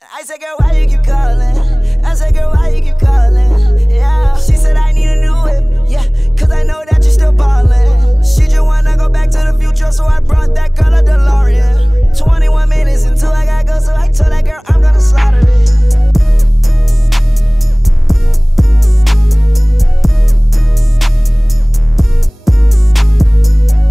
I said, girl, why you keep calling? I said, girl, why you keep calling? Yeah. She said, I need a new whip. Yeah, cause I know that you're still ballin'. She just wanna go back to the future, so I brought that girl.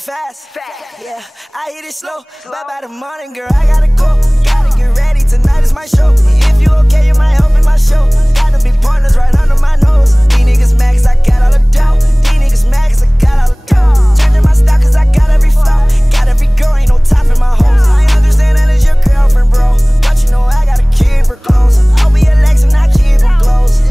fast, fast. Yeah, I hit it slow. Bye bye the morning, girl. I gotta go. Gotta get ready tonight.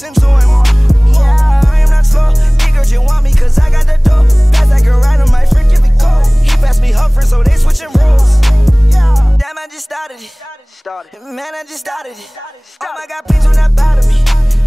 this and two. Yeah, I am not slow. Nigga, you want me cause I got the dope. Pass that girl right on my freaking be cold. He passed me Humphrey, so they switching roles. Yeah, damn, I just started it. Man, I just started it. Oh my god, please do not bother me.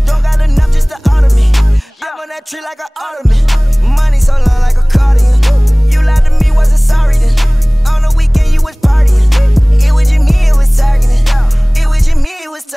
Don't got enough just to honor me. I'm on that tree like an ottoman. Money so long like a cardigan.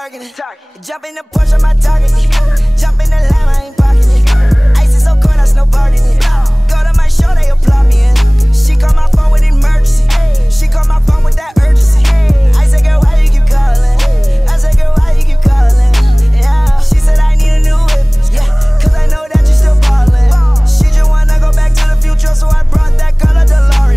targeting. Jump in the Porsche, my target. Jump in the lamb, I ain't parking it. Ice is so cold, I snowboarding.